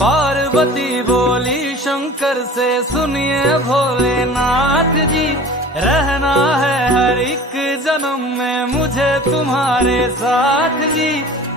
पार्वती बोली, शंकर से सुनिए भोलेनाथ जी। रहना है हर एक जन्म में मुझे तुम्हारे साथ जी।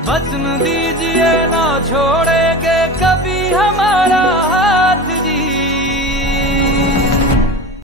बचन दीजिए ना छोड़े